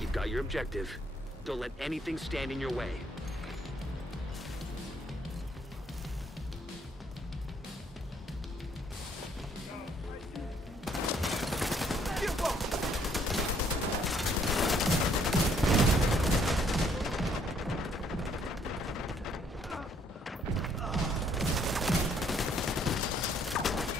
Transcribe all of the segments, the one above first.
You've got your objective. Don't let anything stand in your way.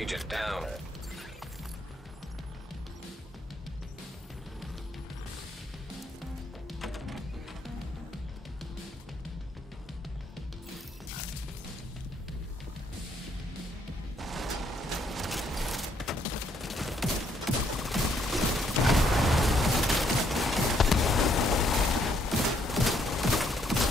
Agent down.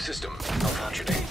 System malfunctioning.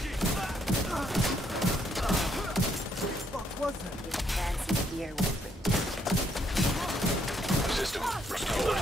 System restored.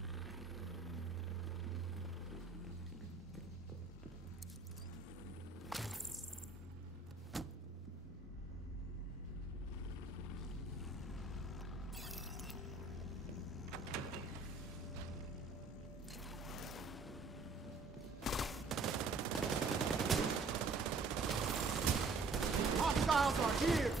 Hostiles are here!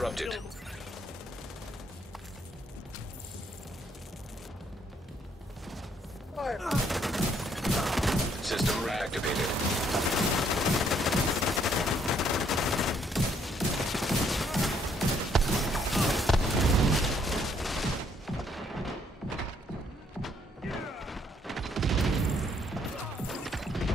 Disrupted.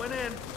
Going in.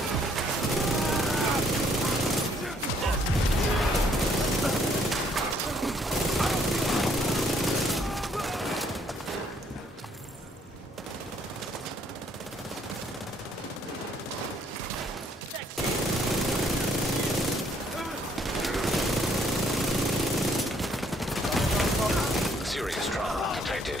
Serious trauma detected.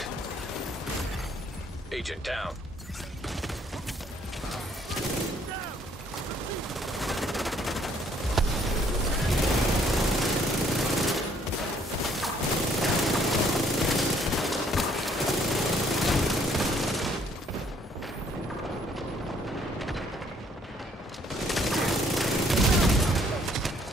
Agent down.